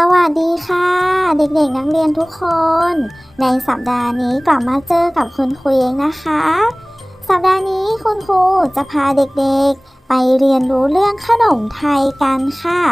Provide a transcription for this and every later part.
สวัสดีค่ะ เด็กๆนักเรียนทุกคน ในสัปดาห์นี้กลับมาเจอกับคุณครูเองนะคะ สัปดาห์นี้คุณครูจะพาเด็กๆ ไปเรียนรู้เรื่องขนมไทยกันค่ะ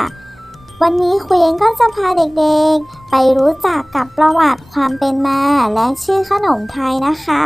วันนี้ครูเองก็จะพาเด็กๆ ไปรู้จักกับประวัติความเป็นมาและชื่อขนมไทยนะคะ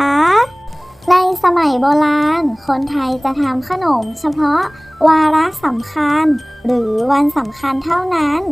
ในสมัยโบราณ คนไทยจะทำขนมเฉพาะวาระสำคัญ หรือวันสำคัญเท่านั้น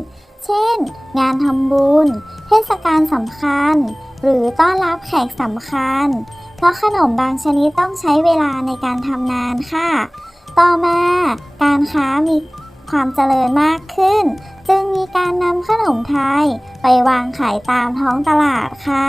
เช่น งานทำบุญ เทศกาลสำคัญ หรือต้อนรับแขกสำคัญ เพราะขนมบางชนิดต้องใช้เวลาในการทำนานค่ะ ต่อมาการค้ามีความเจริญมากขึ้น จึงมีการนำขนมไทย ไปวางขายตามท้องตลาดค่ะ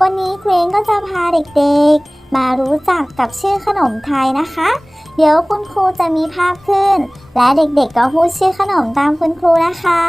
วันนี้เครงก็จะพาเด็กๆ มารู้จักกับชื่อขนมไทยนะคะ เดี๋ยวคุณครูจะมีภาพขึ้น และเด็กๆก็พูดชื่อขนมตามคุณครูนะคะ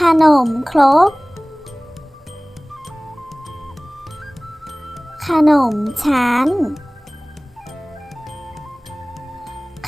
ขนมครก ขนมชั้น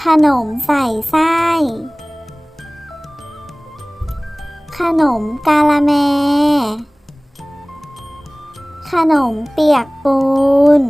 ขนมใส่ไส้ขนมกาละแม ขนมเปียกปูน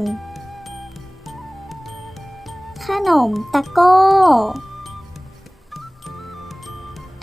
ขนมตะโก้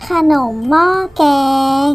ขนมหม้อแกง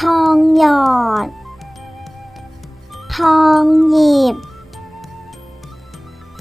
ทองหยอด ทองหยิบ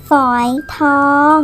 ฝอยทอง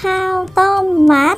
ข้าวต้มมัด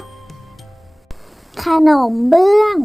ขนมเบื้อง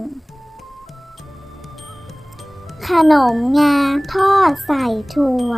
ขนมงาทอดใส่ถั่ว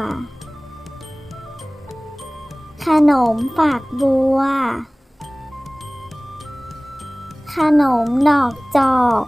ขนมฝากบัว ขนมดอกจอก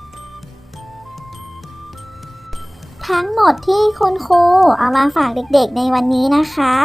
ทั้งหมดที่คุณครูเอามาฝากเด็กๆในวันนี้นะคะ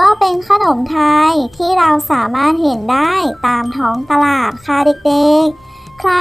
ก็เป็นขนมไทยที่เราสามารถเห็นได้ตามท้องตลาดค่ะเด็กๆ ใคร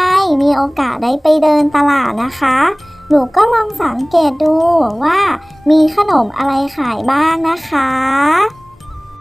มีโอกาสได้ไปเดินตลาดนะคะ หนูก็ลองสังเกตดูว่ามีขนมอะไรขายบ้างนะคะ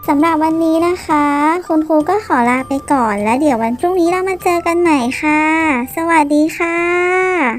สำหรับวันนี้นะคะ คุณครูก็ขอลาไปก่อน แล้วเดี๋ยววันพรุ่งนี้เรามาเจอกันใหม่ค่ะ สวัสดีค่ะ